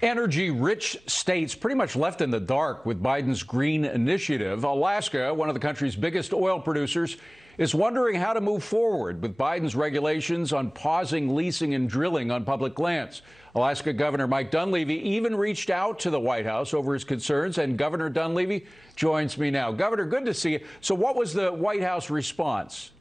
Energy rich states pretty much left in the dark with Biden's green initiative. Alaska, one of the country's biggest oil producers, is wondering how to move forward with Biden's regulations on pausing leasing and drilling on public lands. Alaska Governor Mike Dunleavy even reached out to the White House over his concerns, and Governor Dunleavy joins me now. Governor, good to see you. So, what was the White House response?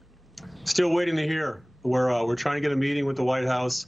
Still waiting to hear. We're, uh, we're trying to get a meeting with the White House.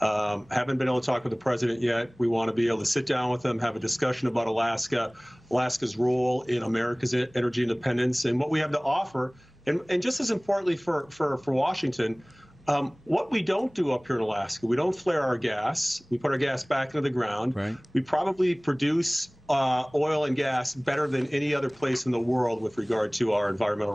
Um, haven't been able to talk with the president yet. We want to be able to sit down with them, have a discussion about Alaska, Alaska's role in America's energy independence, and what we have to offer. And, and just as importantly for, for, for Washington, um, what we don't do up here in Alaska, we don't flare our gas. We put our gas back into the ground. Right. We probably produce uh, oil and gas better than any other place in the world with regard to our environmental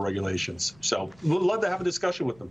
regulations. So we'd love to have a discussion with them.